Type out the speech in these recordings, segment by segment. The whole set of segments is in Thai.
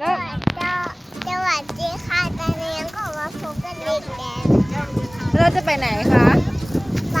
แล้วสวัสดีค่ะตอนนี้ก็มาพบกันอีกแล้วแล้วเราจะไปไหนคะ ไป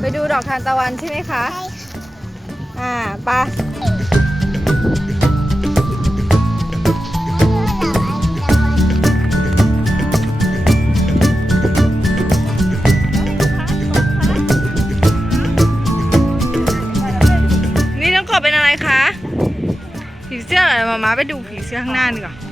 ไปดูดอกทานตะวันใช่ไหมคะไปอ่าไป ผีเสื้อเหรอมามาไปดูผีเสื้อข้างหน้าดีกว่ก่อ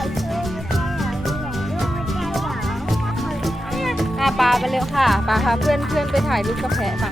ไม่ใช่เอใหญ่าไปเร็วค่ะปาค่ะเพื่อนเพื่อนไปถ่ายรูปกับแพะป่ะ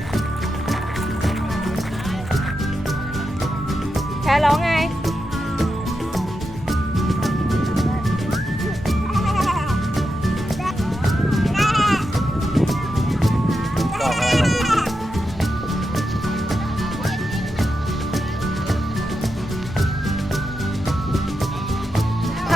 แพะร้องไง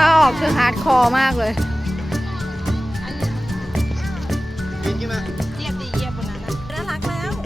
ถ้าออกคือฮาร์ดคอร์มากเลยกินใช่ไหม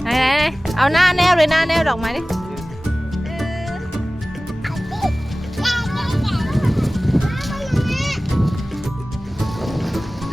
ไหนไหนไหนเอาหน้าแนวเลยหน้าแนวดอกไม้ดิเ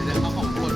ดี๋ยวเขาของคน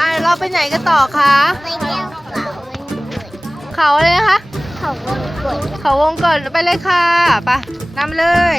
อะเราไปไหนกันต่อคะ ไปเที่ยวเขาวันเกิดเขาอะไรนะคะ เขาวันเกิดเขาวงกดไปเลยค่ะไปนำเลย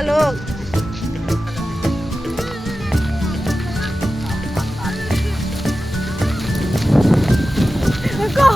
ลยค่ะลูก แล้วก็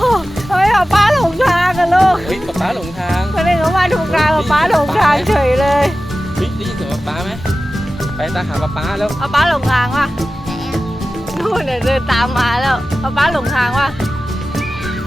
ทำไมป๊าป้าหลงทางกันลูกเฮ้ยป๊าป๊าหลงทางคนหนึ่งเขามาถูกทางป๊าป้าหลงทางเฉยเลยเฮ้ยได้ยินเสียงป๊าป๊าไหมไปตามหาป๊าป๊าแล้วป๊าป้าหลงทางว่ะนู่นเดี๋ยวเดินตามมาแล้วป๊าป้าหลงทางว่ะ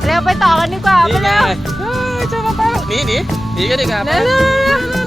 เร็วไปต่อกันดีกว่าไปนี่ไงเร็วเฮ้ยเจอป๊าป๊าแล้วหนีหนีหนีกันดีกว่าไป เร็วเร็วเร็วห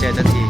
เจอสักที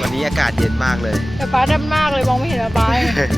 วันนี้อากาศเย็นมากเลย แต่ป้าดำมากเลยมองไม่เห็นป๊าป้าเลย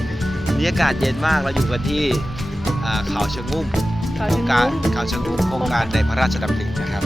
วันนี้อากาศเย็นมากเราอยู่กันที่อ่าเขาชะงุ่มเขาโครจะงการรู้เขาชะงุ่มโครงการในพระราชดำรินะครับ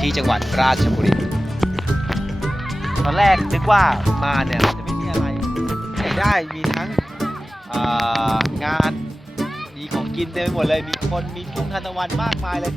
ที่จังหวัดราชบุรีตอนแรกนึกว่ามาเนี่ยมันจะไม่มีอะไรที่ไหนได้มีทั้งอ่างานมีของกินเต็มไปหมดเลยมีคนมีทุ่งทานตะวันมากมายเลย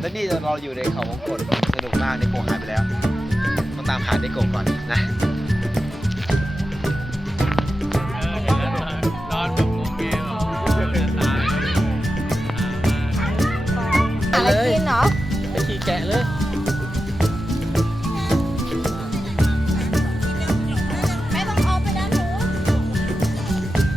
แล้วนี่เราอยู่ในเขาวงกตสนุกมากในโกหายไปแล้ว ต้องตามหาในโกก่อนนะอะไรกินเหรอไปขี่แกะเลย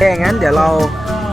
คงั้นเดี๋ยวเรา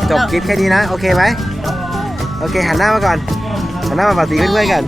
จบคลิปแค่นี้นะ โอเคไหมโอเคหันหน้ามาก่อนหันหน้ามาสวัสดีเพื่อนๆกัน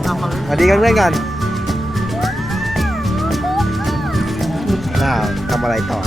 สวัสดีเพื่อนๆกันอ้าทำอะไรต่อ